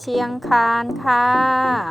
เชียงคานค่ะ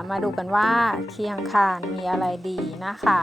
มาดูกันว่าเชียงคานมีอะไรดีนะคะ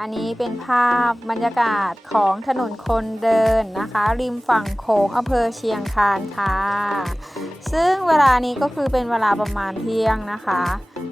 อันนี้เป็นภาพบรรยากาศของถนนคนเดินนะคะ ริมฝั่งโขงอำเภอเชียงคานค่ะ ซึ่งเวลานี้ก็คือเป็นเวลาประมาณเที่ยงนะคะ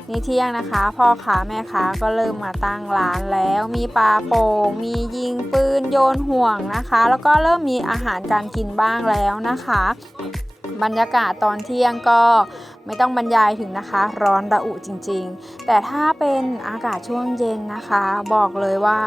นี่เที่ยงนะคะ พ่อค้าแม่ค้าก็เริ่มมาตั้งร้านแล้ว มีปลาโป่งมียิงปืนโยนห่วงนะคะ แล้วก็เริ่มมีอาหารการกินบ้างแล้วนะคะ บรรยากาศตอนเที่ยงก็ ไม่ต้องบรรยายถึงนะคะ ร้อนระอุจริงๆ แต่ถ้าเป็นอากาศช่วงเย็นนะคะ บอกเลยว่า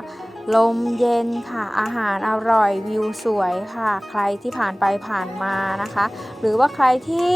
ลมเย็นค่ะ อาหารอร่อยวิวสวยค่ะ ใครที่ผ่านไปผ่านมานะคะ หรือว่าใครที่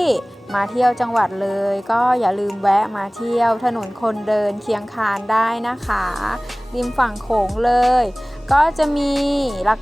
มาเที่ยวจังหวัดเลย ก็อย่าลืมแวะมาเที่ยวถนนคนเดินเคียงคานได้นะคะ ริมฝั่งโขงเลย ก็จะมี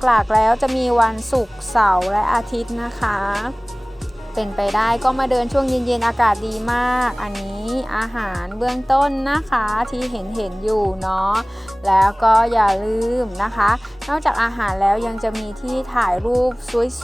หลักๆแล้วจะมีวันศุกร์เสาร์และอาทิตย์นะคะ เป็นไปได้ก็มาเดินช่วงเย็นๆอากาศดีมาก อันนี้อาหารเบื้องต้นนะคะที่เห็นเห็นอยู่เนาะแล้วก็อย่าลืมนะคะ นอกจากอาหารแล้วยังจะมีที่ถ่ายรูป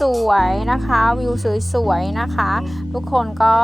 สวยๆนะคะ วิวสวยๆนะคะ ทุกคนก็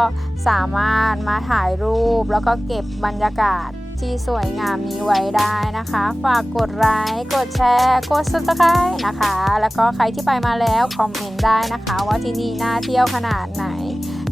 สามารถมาถ่ายรูปแล้วก็เก็บบรรยากาศ ที่สวยงามนี้ไว้ได้นะคะ ฝากกดไลค์กดแชร์กด subscribe นะคะ แล้วก็ใครที่ไปมาแล้วคอมเมนต์ได้นะคะ ว่าที่นี่น่าเที่ยวขนาดไหน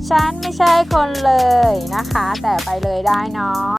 ฉันไม่ใช่คนเลยนะคะ แต่ไปเลยได้เนาะ